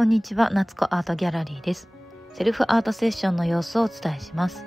こんにちは、夏子アートギャラリーです。セルフアートセッションの様子をお伝えします。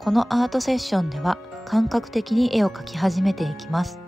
このアートセッションでは感覚的に絵を描き始めていきます。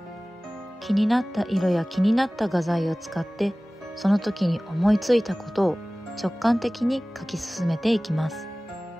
気になった色や気になった画材を使ってその時に思いついたことを直感的に描き進めていきます。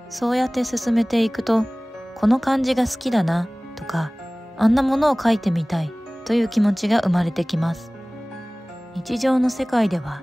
そうやって進めていくと、この感じが好きだなとか、あんなものを描いてみたいという気持ちが生まれてきます。日常の世界では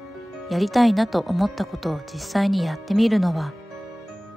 やりたいなと思ったことを実際にやってみるのは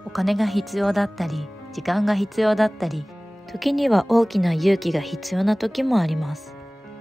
お金が必要だったり時間が必要だったり時には大きな勇気が必要な時もあります。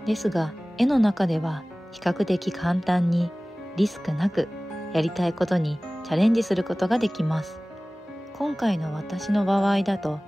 ですが絵の中では比較的簡単にリスクなくやりたいことにチャレンジすることができます。今回の私の場合だと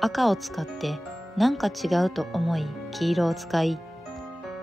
赤を使ってなんか違うと思い黄色を使い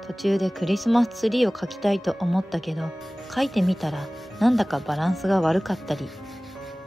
途中でクリスマスツリーを描きたいと思ったけど描いてみたらなんだかバランスが悪かったり。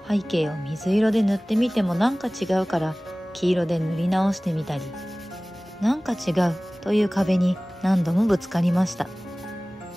背景を水色で塗ってみてもなんか違うから黄色で塗り直してみたり。なんか違うという壁に何度もぶつかりました。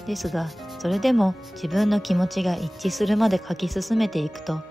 ですがそれでも自分の気持ちが一致するまで描き進めていくと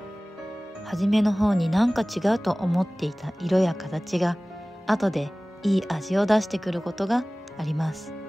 初めの方になんか違うと思っていた色や形が後でいい味を出してくることがあります。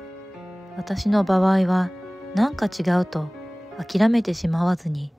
私の場合は何か違うと諦めてしまわずに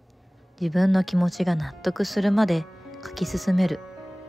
自分の気持ちが納得するまで書き進める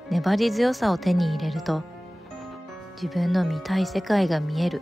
粘り強さを手に入れると自分の見たい世界が見える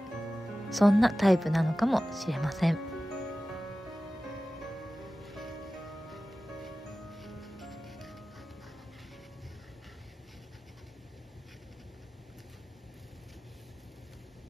そんなタイプなのかもしれません。